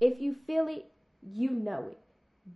If you feel it, you know it.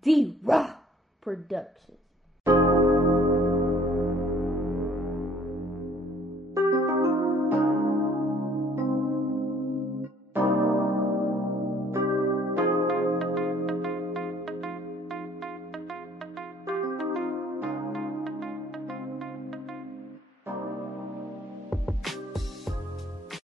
D Raw Productions.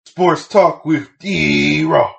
Sports Talk with D Raw.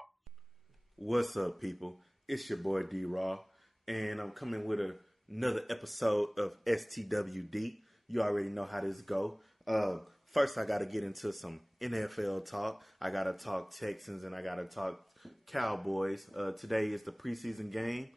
What's up, people? It's your boy D Raw, and I'm coming with a, another episode of STWD. You already know how this go. Uh, first, I got to get into some NFL talk. I got to talk Texans, and I got to talk Cowboys. Uh, today is the preseason game,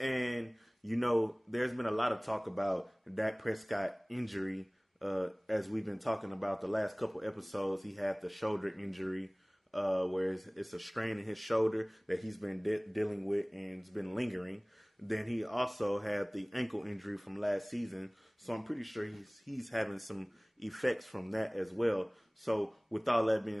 and you know there's been a lot of talk about Dak Prescott injury uh, as we've been talking about the last couple episodes, he had the shoulder injury, uh, where it's, it's, a strain in his shoulder that he's been de- dealing with and it's been lingering. Then he also had the ankle injury from last season, so I'm pretty sure he's he's having some effects from that as well. So with all that being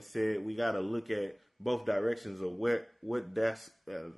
said, we got to look at both directions of what what that's uh,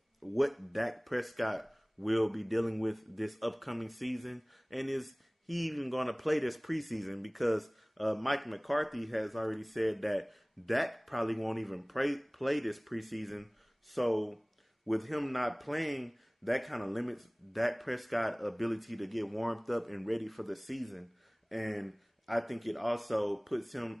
what Dak Prescott will be dealing with this upcoming season, and is he even going to play this preseason because uh, Mike McCarthy has already said that Dak probably won't even play, play this preseason. So with him not playing, that kind of limits Dak Prescott's ability to get warmed up and ready for the season. And I think it also puts him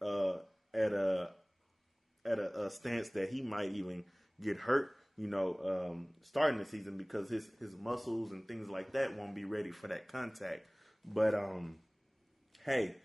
uh, at a at a, a, stance that he might even get hurt. You know, um, starting the season because his his muscles and things like that won't be ready for that contact. But um, hey,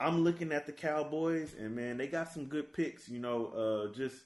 I'm looking at the Cowboys, and man, they got some good picks. You know, uh, just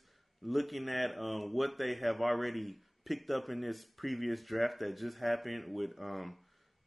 looking at um, what they have already picked up in this previous draft that just happened with um,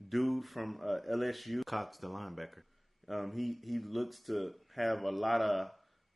dude from uh, LSU, Cox, the linebacker. Um, he he looks to have a lot of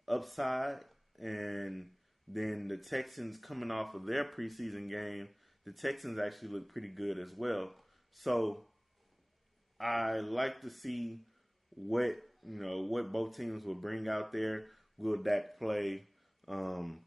upside, and then the Texans coming off of their preseason game, the Texans actually look pretty good as well. So I like to see what you know what both teams will bring out there. Will Dak play? Um,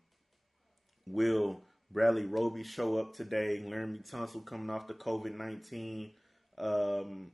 will Bradley Roby show up today? Laremy Tunsil coming off the COVID nineteen um,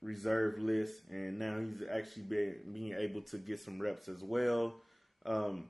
reserve list, and now he's actually been being able to get some reps as well. Um,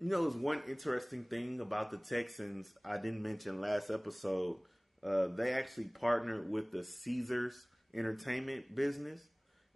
you know, there's one interesting thing about the Texans I didn't mention last episode uh, they actually partnered with the Caesars Entertainment business,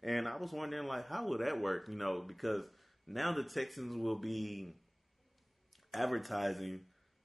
and I was wondering like how would that work? You know, because now the Texans will be advertising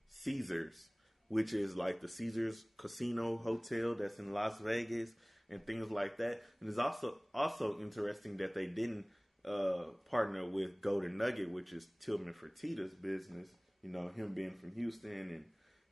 Caesars, which is like the Caesars Casino Hotel that's in Las Vegas and things like that. And it's also also interesting that they didn't uh, partner with Golden Nugget, which is Tillman Fertitta's business. You know, him being from Houston and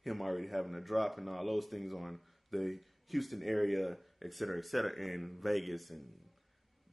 him already having a drop and all those things on the Houston area, et cetera, et cetera, and Vegas and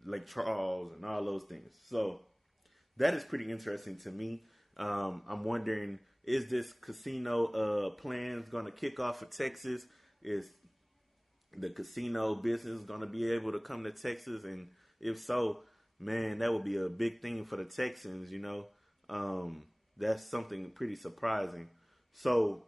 Lake Charles and all those things. So that is pretty interesting to me. Um, I'm wondering, is this casino uh, plans going to kick off for Texas? Is the casino business going to be able to come to Texas? And if so, man, that would be a big thing for the Texans. You know, um, that's something pretty surprising. So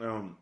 um,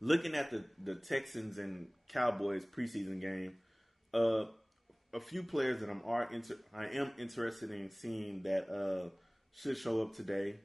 looking at the, the Texans and Cowboys preseason game, uh, a few players that I'm are inter- I am interested in seeing that uh, should show up today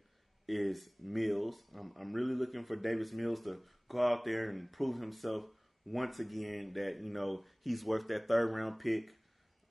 is Mills. I'm, I'm really looking for Davis Mills to go out there and prove himself once again that you know he's worth that third round pick.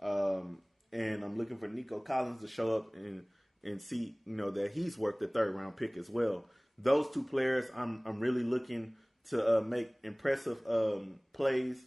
Um, and I'm looking for Nico Collins to show up and and see you know that he's worth the third round pick as well those two players, I'm I'm really looking to uh, make impressive um, plays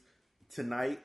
tonight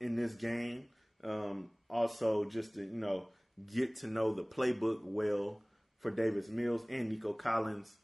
in this game. Um, also, just to you know get to know the playbook well for Davis Mills and Nico Collins.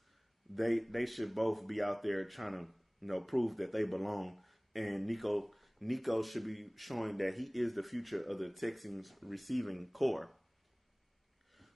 They they should both be out there trying to you know prove that they belong. And Nico Nico should be showing that he is the future of the Texans receiving core.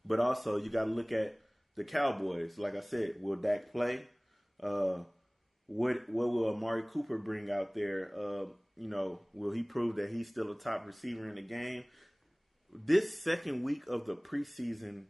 But also, you got to look at the Cowboys. Like I said, will Dak play? Uh, what what will Amari Cooper bring out there? Uh, you know, will he prove that he's still a top receiver in the game? This second week of the preseason,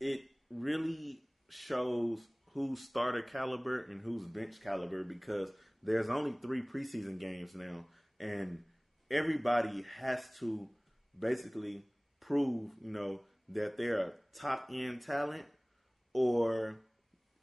it really shows who's starter caliber and who's bench caliber because there's only three preseason games now, and everybody has to basically prove, you know, that they're a top end talent or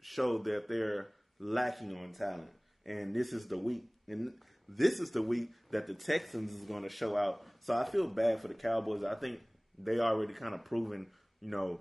show that they're lacking on talent. And this is the week, and this is the week that the Texans is going to show out. So I feel bad for the Cowboys. I think they already kind of proven, you know,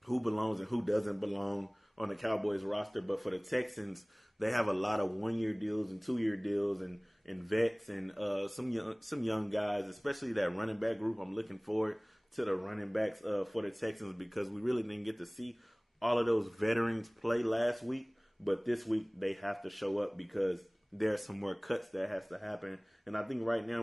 who belongs and who doesn't belong on the Cowboys roster. But for the Texans, they have a lot of one year deals and two year deals and, and vets and uh, some young some young guys, especially that running back group. I'm looking forward to the running backs uh, for the Texans because we really didn't get to see all of those veterans play last week. But this week they have to show up because there's some more cuts that has to happen. And I think right now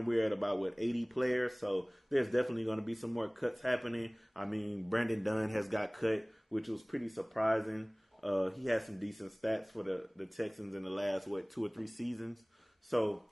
we're at about what 80 players, so there's definitely going to be some more cuts happening. I mean, Brandon Dunn has got cut, which was pretty surprising. Uh, he had some decent stats for the the Texans in the last what two or three seasons. So,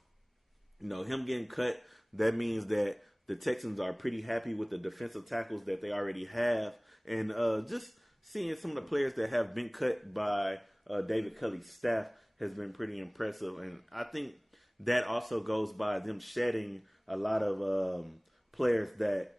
you know, him getting cut that means that the Texans are pretty happy with the defensive tackles that they already have, and uh, just seeing some of the players that have been cut by uh, David Culley's staff has been pretty impressive, and I think that also goes by them shedding a lot of um, players that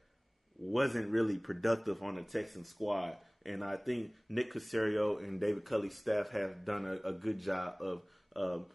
wasn't really productive on the Texan squad. And I think Nick Caserio and David Culley's staff have done a, a good job of um,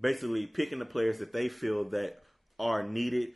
basically picking the players that they feel that are needed,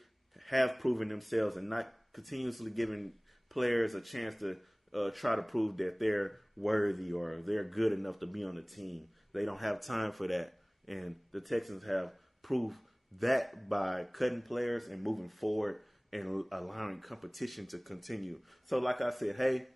have proven themselves, and not continuously giving players a chance to uh, try to prove that they're worthy or they're good enough to be on the team. They don't have time for that. And the Texans have proved that by cutting players and moving forward and allowing competition to continue. So, like I said, hey,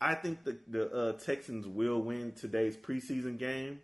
I think the, the uh, Texans will win today's preseason game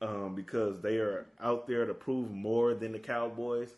um, because they are out there to prove more than the Cowboys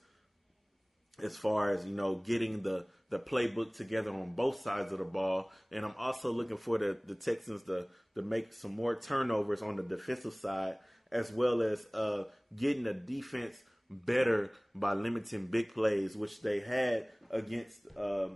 as far as, you know, getting the, the playbook together on both sides of the ball. And I'm also looking for the, the Texans to to make some more turnovers on the defensive side, as well as uh, getting the defense better by limiting big plays, which they had against um,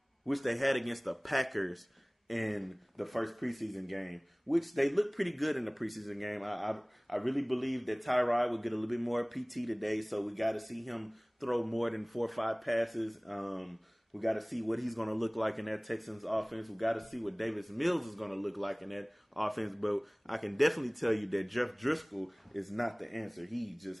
which they had against the Packers in the first preseason game, which they looked pretty good in the preseason game. I I, I really believe that Tyrod will get a little bit more PT today, so we got to see him throw more than four or five passes. Um, we got to see what he's going to look like in that Texans offense. We got to see what Davis Mills is going to look like in that offense. But I can definitely tell you that Jeff Driskel is not the answer. He just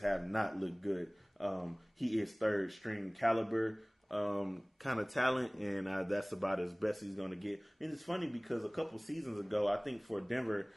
have not looked good. Um, he is third string caliber um, kind of talent, and uh, that's about as best he's going to get. And it's funny because a couple seasons ago, I think for Denver,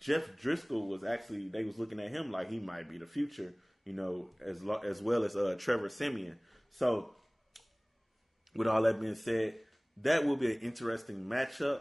Jeff Driskel was actually they was looking at him like he might be the future, you know, as lo- as well as uh, Trevor Siemian. So with all that being said, that will be an interesting matchup.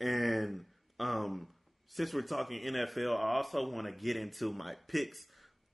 And um, since we're talking NFL, I also want to get into my picks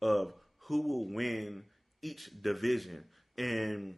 of who will win each division. And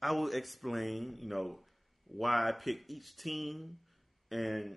I will explain, you know, why I pick each team and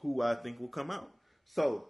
who I think will come out. So,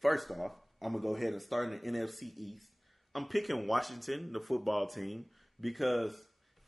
first off, I'm going to go ahead and start in the NFC East. I'm picking Washington, the football team, because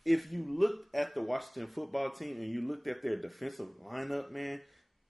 if you looked at the Washington football team and you looked at their defensive lineup, man,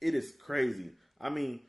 it is crazy. I mean,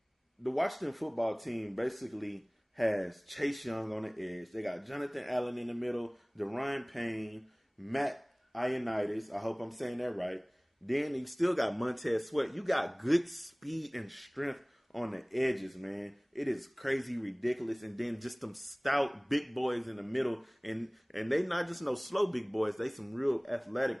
the Washington football team basically has Chase Young on the edge. They got Jonathan Allen in the middle, Da'Ron Payne, Matt Ioannidis. I hope I'm saying that right. Then you still got Montez Sweat. You got good speed and strength on the edges, man. It is crazy ridiculous. And then just some stout big boys in the middle. And and they not just no slow big boys, they some real athletic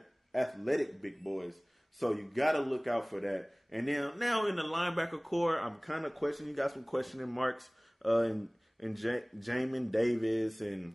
athletic big boys. So you gotta look out for that. And now now in the linebacker core, I'm kind of questioning. You got some questioning marks uh, and and J- Jamin Davis and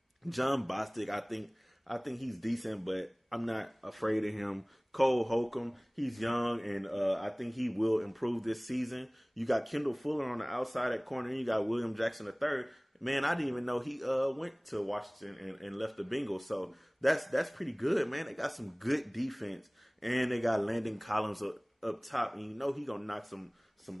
Jon Bostic. I think I think he's decent, but I'm not afraid of him. Cole Holcomb. He's young, and uh, I think he will improve this season. You got Kendall Fuller on the outside at corner. And you got William Jackson III. Man, I didn't even know he uh, went to Washington and, and, left the Bengals. So that's that's pretty good, man. They got some good defense, and they got Landon Collins up, up top, and you know he gonna knock some some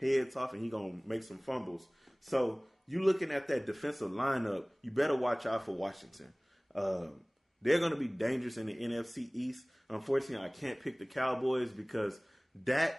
heads off, and he gonna make some fumbles. So you looking at that defensive lineup, you better watch out for Washington. Um, they're going to be dangerous in the NFC East. Unfortunately, I can't pick the Cowboys because Dak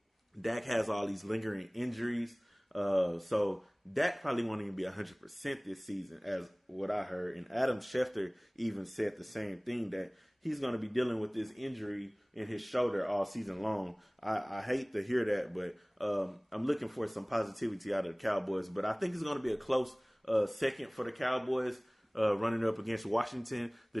Dak has all these lingering injuries. Uh, so Dak probably won't even be 100% this season, as what I heard. And Adam Schefter even said the same thing that he's going to be dealing with this injury in his shoulder all season long. I, I hate to hear that, but um, I'm looking for some positivity out of the Cowboys. But I think it's going to be a close uh, second for the Cowboys. Uh, running up against Washington. The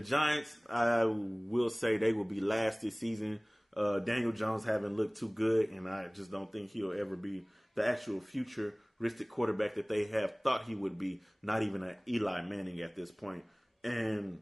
Giants, I will say they will be last this season. Uh, Daniel Jones haven't looked too good, and I just don't think he'll ever be the actual futuristic quarterback that they have thought he would be. Not even an Eli Manning at this point. And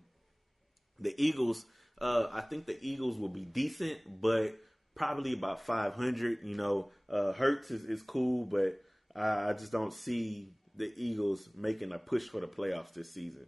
the Eagles, uh, I think the Eagles will be decent, but probably about 500. You know, uh, Hurts is, is cool, but I just don't see the Eagles making a push for the playoffs this season.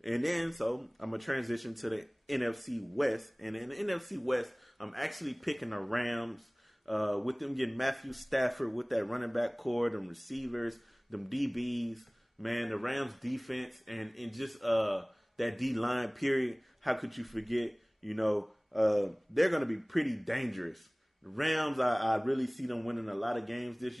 And then, so I'm gonna transition to the NFC West, and in the NFC West, I'm actually picking the Rams. Uh, with them getting Matthew Stafford with that running back core, them receivers, them DBs, man, the Rams defense, and and just uh that D line period. How could you forget? You know, uh, they're to be pretty dangerous. The Rams, I, I, really see them winning a lot of games this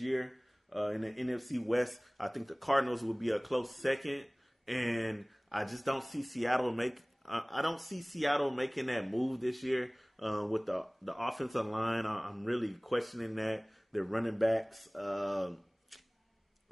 year. Uh, in the NFC West, I think the Cardinals will be a close second, and I just don't see Seattle make. I don't see Seattle making that move this year uh, with the the offensive line. I, am really questioning that. Their running backs, uh,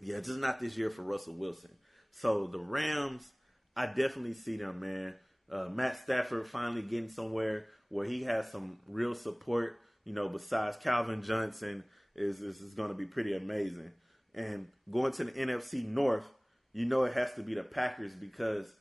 yeah, just not this year for Russell Wilson. So the Rams, I definitely see them, man. Uh, Matt Stafford finally getting somewhere where he has some real support. You know, besides Calvin Johnson, is is, is going to be pretty amazing. And going to the NFC North, you know it has to be the Packers because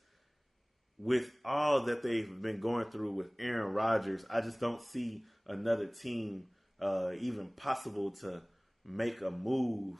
with all that they've been going through with Aaron Rodgers, I just don't see another team uh, even possible to make a move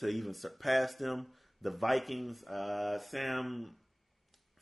to even surpass them. The Vikings, uh, Sam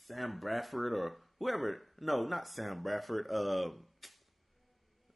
Sam Bradford or whoever. No, not Sam Bradford. Uh,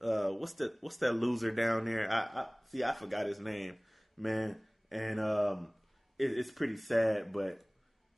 uh, what's the what's that loser down there? I, I see. I forgot his name, man. And um, it, it's pretty sad, but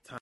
time.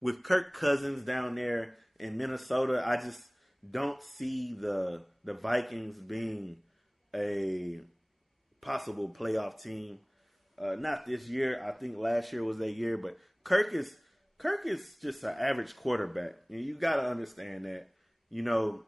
with Kirk Cousins down there in Minnesota, I just don't see the the Vikings being a possible playoff team. Uh, not this year. I think last year was that year, but Kirk is Kirk is just an average quarterback, and you got to understand that. You know,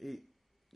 he,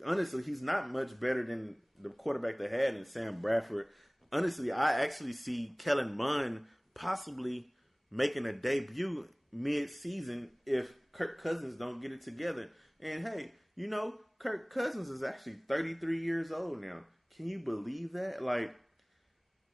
honestly, he's not much better than the quarterback they had in Sam Bradford. Honestly, I actually see Kellen Mond possibly making a debut mid-season if Kirk Cousins don't get it together. And hey, you know, Kirk Cousins is actually 33 years old now. Can you believe that? Like,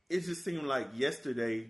it just seemed like yesterday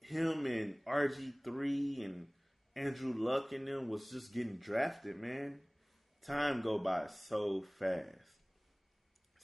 him and RG3 and Andrew Luck and them was just getting drafted, man. Time go by so fast.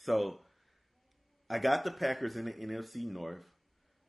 So I got the Packers in the NFC North.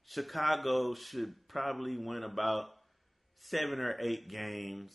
Chicago should probably win about seven or eight games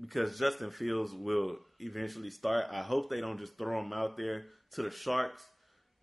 because Justin Fields will eventually start. I hope they don't just throw him out there to the Sharks.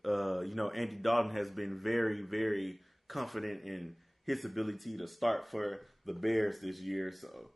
Uh, you know, Andy Dalton has been very, very confident in his ability to start for the Bears this year. So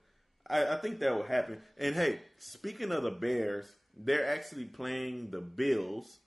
I, I think that will happen. And hey, speaking of the Bears, they're actually playing the Bills,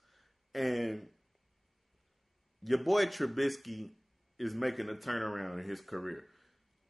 and your boy Trubisky is making a turnaround in his career.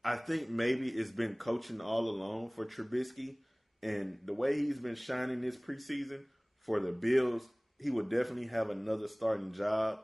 I think maybe it's been coaching all along for Trubisky, and the way he's been shining this preseason for the Bills, he would definitely have another starting job.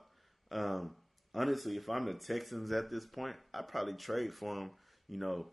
Um, honestly, if I'm the Texans at this point, I'd probably trade for him. You know,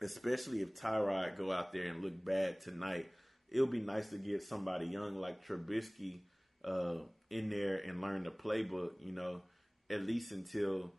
especially if Tyrod go out there and look bad tonight. It would be nice to get somebody young like Trubisky uh, in there and learn the playbook. You know, at least until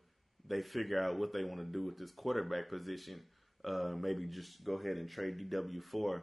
they figure out what they want to do with this quarterback position. Uh, maybe just go ahead and trade DW four.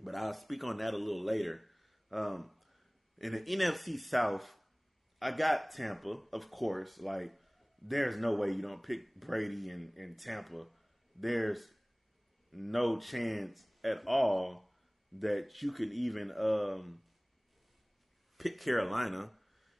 But I'll speak on that a little later. Um, in the NFC South, I got Tampa, of course. Like, there's no way you don't pick Brady and, in Tampa. There's no chance at all that you could even um, pick Carolina.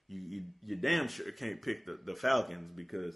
You, you you damn sure can't pick the, the Falcons because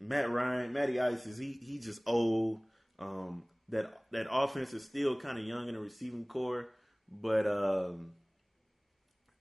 Matt Ryan, Matty Ice is he he just old. Um, that that offense is still kind of young in the receiving core, but um,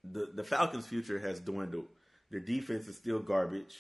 the the Falcons' future has dwindled. Their defense is still garbage,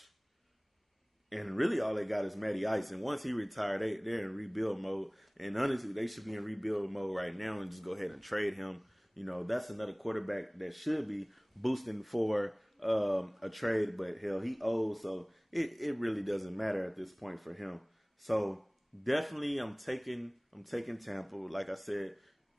and really all they got is Matty Ice. And once he retired, they they're in rebuild mode. And honestly, they should be in rebuild mode right now and just go ahead and trade him. You know, that's another quarterback that should be boosting for um, a trade, but hell, he owes, so it, it really doesn't matter at this point for him. So definitely, I'm taking I'm taking Tampa. Like I said,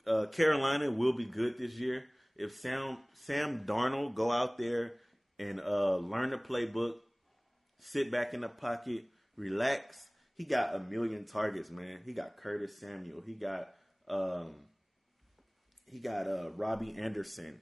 uh, Carolina will be good this year if Sam Sam Darnold go out there and uh, learn the playbook, sit back in the pocket, relax. He got a million targets, man. He got Curtis Samuel. He got um, got uh, Robbie Anderson.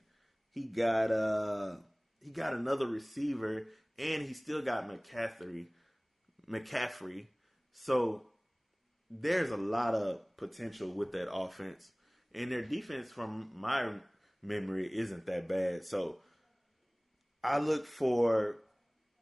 He got uh, he got another receiver, and he still got McCaffrey. McCaffrey. So there's a lot of potential with that offense, and their defense, from my memory, isn't that bad. So I look for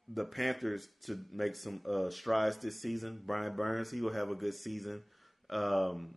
the Panthers to make some uh, strides this season. Brian Burns, he will have a good season. Um,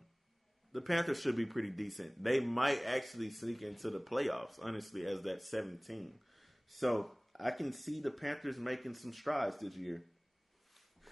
the Panthers should be pretty decent. They might actually sneak into the playoffs, honestly, as that 17. So I can see the Panthers making some strides this year.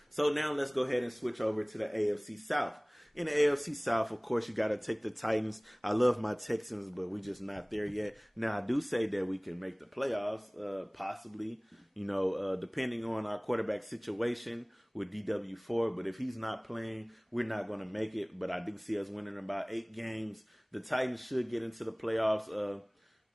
So now let's go ahead and switch over to the AFC South. In the AFC South, of course, you got to take the Titans. I love my Texans, but we just not there yet. Now, I do say that we can make the playoffs, uh, possibly, you know, uh, depending on our quarterback situation with DW4. But if he's not playing, we're not going to make it. But I do see us winning about eight games. The Titans should get into the playoffs, uh,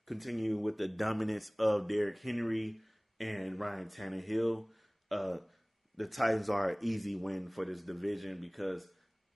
continue with the dominance of Derrick Henry and Ryan Tannehill. Uh, the Titans are an easy win for this division because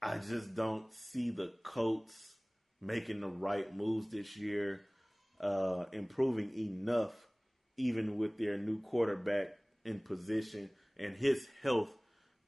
I just don't see the Colts making the right moves this year, uh, improving enough, even with their new quarterback in position and his health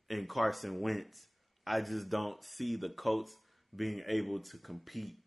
and Carson Wentz. I just don't see the Colts being able to compete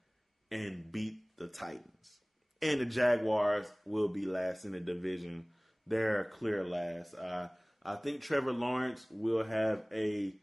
and beat the Titans. And the Jaguars will be last in the division. They're clear last. Uh, I think Trevor Lawrence will have a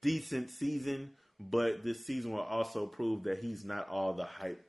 decent season, but this season will also prove that he's not all the hype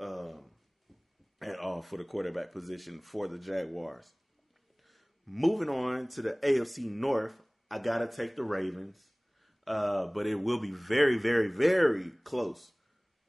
um, at all for the quarterback position for the Jaguars. Moving on to the AFC North, I gotta take the Ravens, uh, but it will be very, very, very close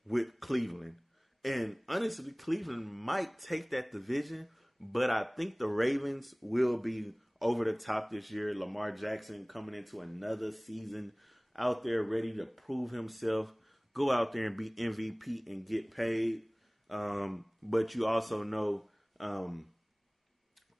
with Cleveland. And honestly, Cleveland might take that division, but I think the Ravens will be over the top this year. Lamar Jackson coming into another season out there ready to prove himself. Go out there and be MVP and get paid. Um, but you also know um,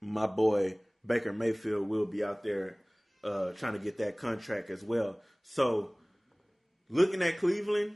my boy Baker Mayfield will be out there uh, trying to get that contract as well. So looking at Cleveland,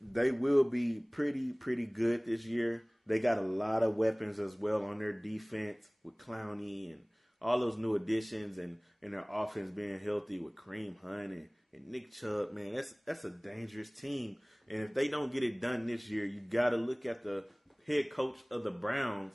they will be pretty pretty good this year. They got a lot of weapons as well on their defense with Clowney and all those new additions and, and their offense being healthy with Kareem Hunt and, and Nick Chubb, man, that's that's a dangerous team. And if they don't get it done this year, you got to look at the head coach of the Browns.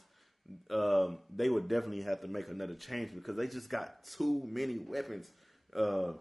Um, they would definitely have to make another change because they just got too many weapons. Uh,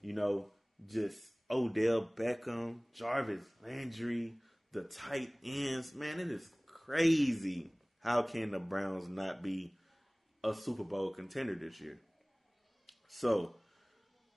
you know, just Odell Beckham, Jarvis Landry, the tight ends. Man, it is crazy. How can the Browns not be a Super Bowl contender this year. So,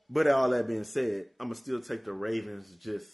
but all that being said, I'm gonna still take the Ravens just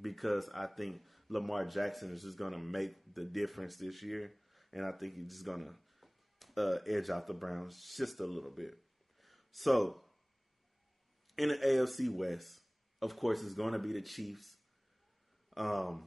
because I think Lamar Jackson is just gonna make the difference this year, and I think he's just gonna uh, edge out the Browns just a little bit. So, in the AFC West, of course, it's to be the Chiefs. Um,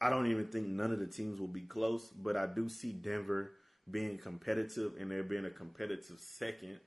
I don't even think none of the teams will be close, but I do see Denver being competitive and there being a competitive second.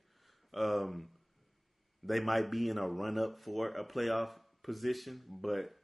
Um, they might be in a run up for a playoff position, but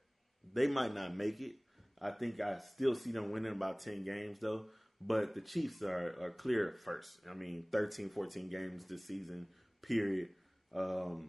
they might not make it. I think I still see them winning about 10 games though. But the Chiefs are, are clear first. I mean, 13, 14 games this season, period. Um,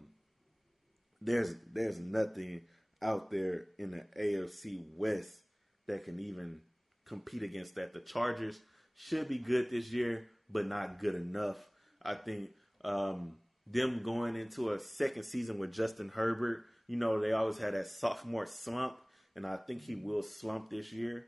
there's there's nothing out there in the AFC West that can even compete against that. The Chargers should be good this year, but not good enough. I think um, them going into a second season with Justin Herbert, you know, they always had that sophomore slump, and I think he will slump this year.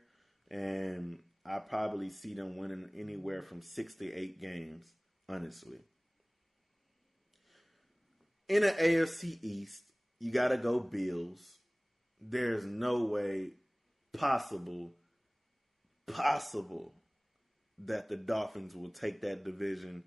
And I probably see them winning anywhere from six to eight games, honestly. In the AFC East, you got to go Bills. There's no way possible, possible that the Dolphins will take that division.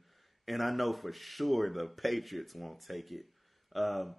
And I know for sure the Patriots won't take it. Um,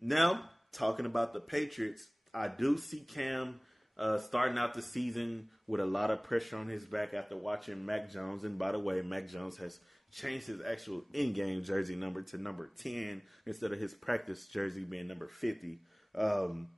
now, talking about the Patriots, I do see Cam uh, starting out the season with a lot of pressure on his back after watching Mac Jones. And by the way, Mac Jones has changed his actual in-game jersey number to number 10 instead of his practice jersey being number 50. Um,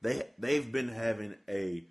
they they've been having a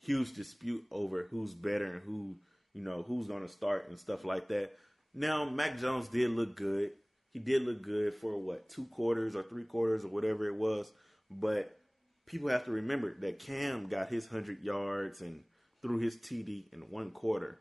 huge dispute over who's better and who you know who's going to start and stuff like that. Now, Mac Jones did look good. He did look good for what two quarters or three quarters or whatever it was, but people have to remember that Cam got his 100 yards and threw his TD in one quarter.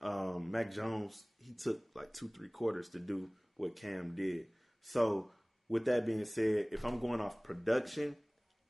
Um, Mac Jones, he took like two, three quarters to do what Cam did. So, with that being said, if I'm going off production,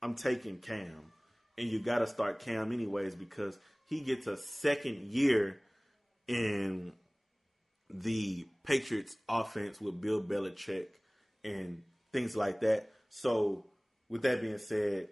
I'm taking Cam. And you got to start Cam anyways because he gets a second year in the Patriots offense with Bill Belichick and things like that. So, with that being said,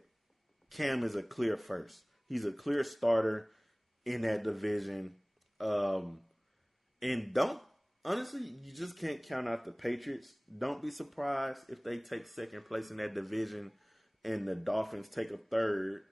Cam is a clear first. He's a clear starter in that division. Um, and don't honestly, you just can't count out the Patriots. Don't be surprised if they take second place in that division, and the Dolphins take a third,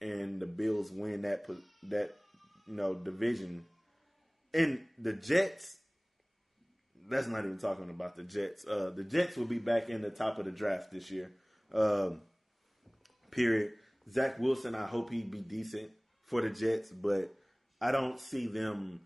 and the Bills win that that you know division. And the Jets, that's not even talking about the Jets. Uh, the Jets will be back in the top of the draft this year. Um, period. Zach Wilson, I hope he'd be decent for the Jets, but I don't see them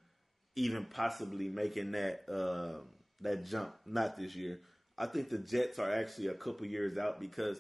even possibly making that uh, that jump. Not this year. I think the Jets are actually a couple years out because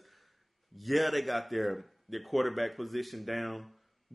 yeah, they got their their quarterback position down,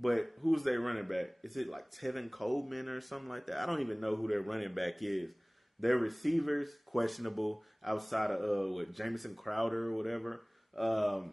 but who's their running back? Is it like Tevin Coleman or something like that? I don't even know who their running back is. Their receivers questionable outside of uh, what Jamison Crowder or whatever. Um,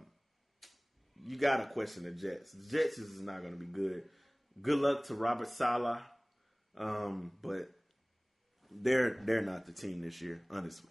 you gotta question the Jets. The Jets is not gonna be good. Good luck to Robert Saleh, um, but they're they're not the team this year, honestly.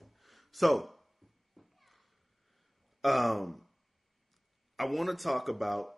So, um, I want to talk about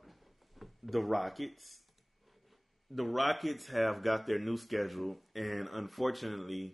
the Rockets. The Rockets have got their new schedule, and unfortunately,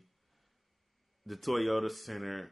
the Toyota Center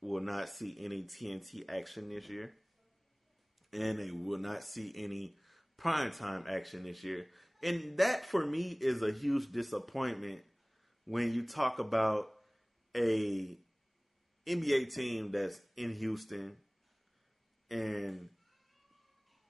will not see any TNT action this year and they will not see any primetime action this year. And that for me is a huge disappointment when you talk about a NBA team that's in Houston and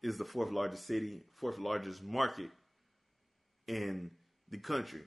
is the fourth largest city, fourth largest market in the country.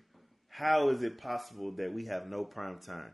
How is it possible that we have no prime time?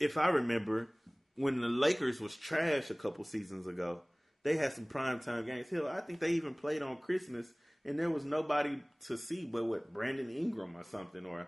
If I remember, when the Lakers was trash a couple seasons ago, they had some primetime games. Hell, I think they even played on Christmas, and there was nobody to see but what Brandon Ingram or something or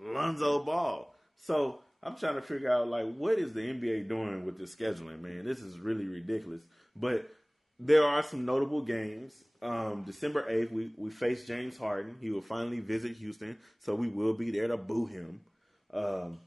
Lonzo Ball. So I'm trying to figure out like what is the NBA doing with the scheduling, man? This is really ridiculous. But there are some notable games. Um, December 8th, we, we face James Harden. He will finally visit Houston, so we will be there to boo him. Um,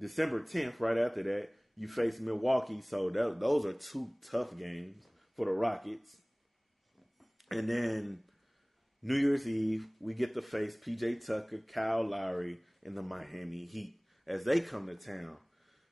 December 10th, right after that, you face Milwaukee, so that, those are two tough games for the Rockets. And then New Year's Eve, we get to face PJ Tucker, Kyle Lowry, and the Miami Heat as they come to town.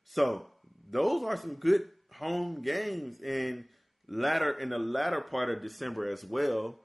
So those are some good home games and latter in the latter part of December as well.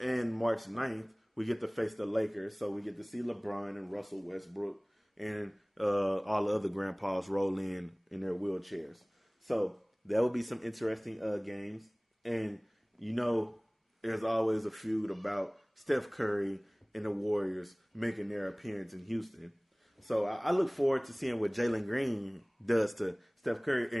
And March 9th, we get to face the Lakers. So we get to see LeBron and Russell Westbrook and uh, all the other grandpas roll in in their wheelchairs. So that will be some interesting uh, games. And you know, there's always a feud about Steph Curry and the Warriors making their appearance in Houston. So I, I look forward to seeing what Jalen Green does to Steph Curry.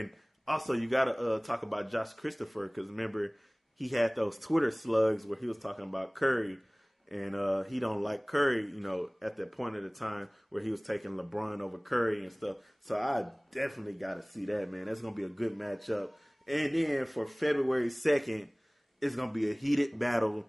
And also, you got to uh, talk about Josh Christopher because remember he had those Twitter slugs where he was talking about Curry, and uh, he don't like Curry. You know, at that point of the time where he was taking LeBron over Curry and stuff. So I definitely got to see that man. That's gonna be a good matchup. And then for February 2nd, it's going to be a heated battle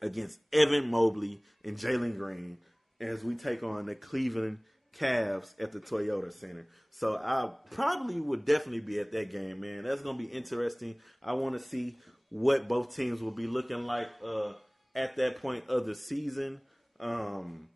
against Evan Mobley and Jalen Green as we take on the Cleveland Cavs at the Toyota Center. So I probably would definitely be at that game, man. That's gonna be interesting. I want to see what both teams will be looking like uh, at that point of the season, um,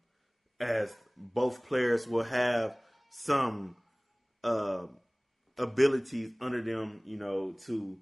as both players will have some uh, abilities under them, you know, to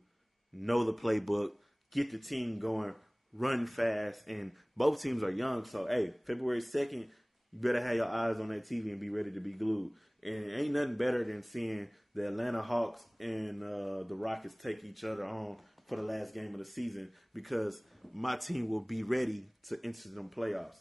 know the playbook, get the team going, run fast, and both teams are young. So, hey, February second, you better have your eyes on that TV and be ready to be glued. And ain't nothing better than seeing the Atlanta Hawks and uh, the Rockets take each other on for the last game of the season because my team will be ready to enter them playoffs.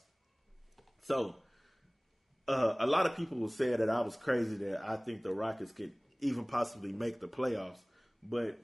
So, uh, a lot of people will say that I was crazy that I think the Rockets could even possibly make the playoffs. But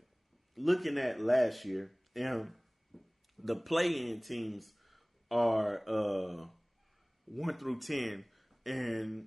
looking at last year, and the play-in teams are uh, one through ten, and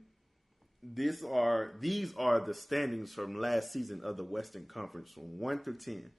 these are these are the standings from last season of the Western Conference from one through ten.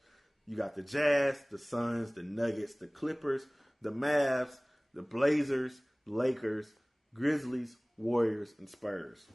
You got the Jazz, the Suns, the Nuggets, the Clippers, the Mavs, the Blazers, Lakers, Grizzlies, Warriors, and Spurs.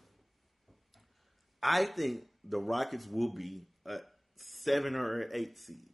I think the Rockets will be a seven or an eight seed.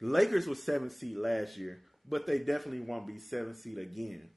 The Lakers were seven seed last year, but they definitely won't be seven seed again.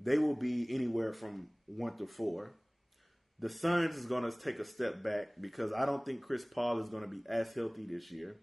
They will be anywhere from one to four. The Suns is going to take a step back because I don't think Chris Paul is going to be as healthy this year.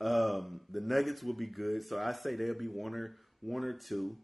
Um, the Nuggets will be good, so I say they'll be one or one or two.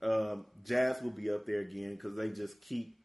Um, Jazz will be up there again because they just keep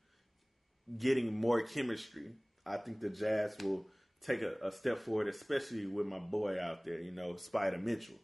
getting more chemistry. I think the Jazz will take a, a, step forward, especially with my boy out there, you know, Spida Mitchell.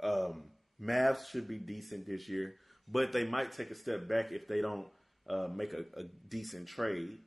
Um, Mavs should be decent this year, but they might take a step back if they don't uh, make a, a decent trade.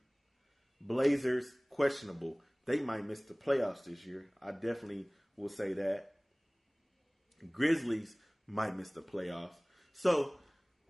Blazers, questionable. They might miss the playoffs this year. I definitely will say that. Grizzlies might miss the playoffs. So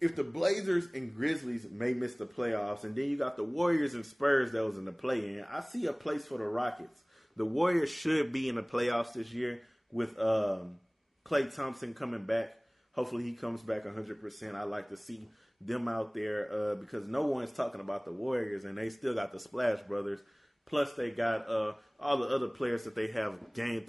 if the Blazers and Grizzlies may miss the playoffs, and then you got the Warriors and Spurs that was in the play in, I see a place for the Rockets. The Warriors should be in the playoffs this year with um, Klay Thompson coming back. Hopefully, he comes back 100%. I like to see them out there uh, because no one's talking about the Warriors, and they still got the Splash Brothers. Plus, they got uh, all the other players that they have gained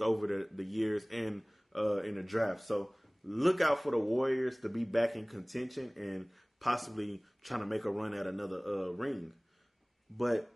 over the, the years and uh, in the draft. So look out for the Warriors to be back in contention and possibly trying to make a run at another uh, ring. But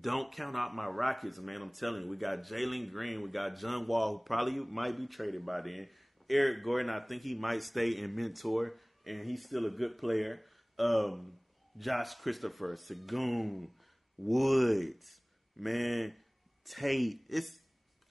don't count out my Rockets, man. I'm telling you, we got Jalen Green, we got John Wall, who probably might be traded by then. Eric Gordon, I think he might stay in mentor, and he's still a good player. Um, Josh Christopher, Sengun, Woods, man, Tate. It's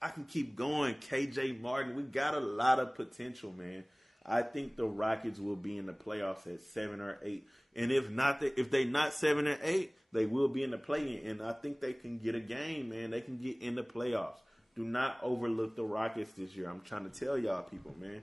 I can keep going. KJ Martin, we got a lot of potential, man. I think the Rockets will be in the playoffs at seven or eight, and if not, if they not seven or eight, they will be in the play-in, And I think they can get a game, man. They can get in the playoffs. Do not overlook the Rockets this year. I'm trying to tell y'all, people, man.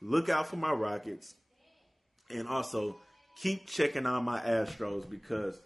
Look out for my Rockets, and also keep checking on my Astros because,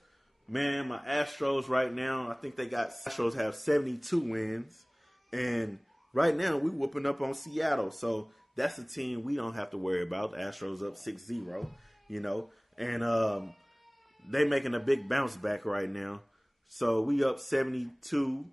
man, my Astros right now, I think they got Astros have 72 wins. And right now, we whooping up on Seattle. So that's a team we don't have to worry about. The Astros up 6-0, you know. And um, they making a big bounce back right now. So we up 72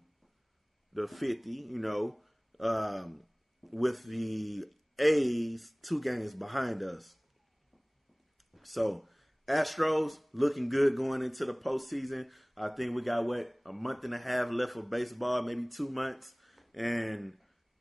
to 50, you know, um, with the A's two games behind us. So Astros looking good going into the postseason. I think we got what a month and a half left of baseball, maybe two months and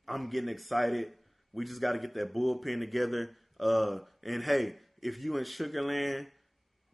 I'm getting excited. We just got to get that bullpen together. Uh, and hey, if you in Sugarland,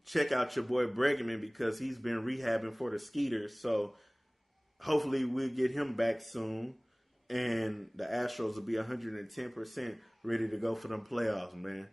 check out your boy Bregman because he's been rehabbing for the Skeeters. So hopefully we'll get him back soon, and the Astros will be 110 percent ready to go for them playoffs, man.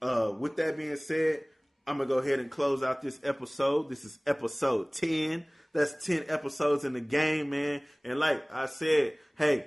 Uh, with that being said, I'm gonna go ahead and close out this episode. This is episode 10. That's 10 episodes in the game, man. And like I said, hey,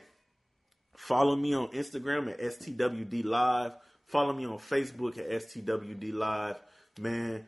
follow me on Instagram at STWD Live. Follow me on Facebook at STWD Live, man.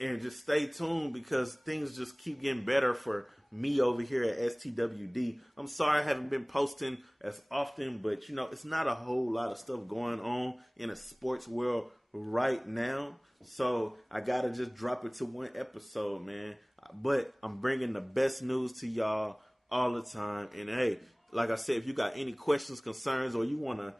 And just stay tuned because things just keep getting better for me over here at STWD. I'm sorry I haven't been posting as often, but you know, it's not a whole lot of stuff going on in a sports world right now. So I gotta just drop it to one episode, man. But I'm bringing the best news to y'all all the time. And hey, like I said, if you got any questions, concerns, or you want to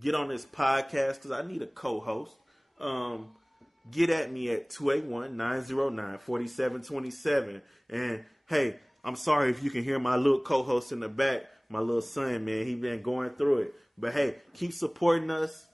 get on this podcast, because I need a co-host, um, get at me at 281-909-4727. And hey, I'm sorry if you can hear my little co-host in the back, my little son, man. He been going through it. But hey, keep supporting us.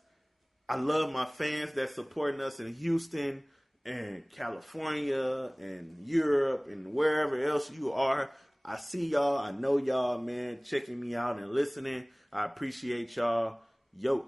I love my fans that supporting us in Houston and California and Europe and wherever else you are. I see y'all. I know y'all, man, checking me out and listening. I appreciate y'all. Yo.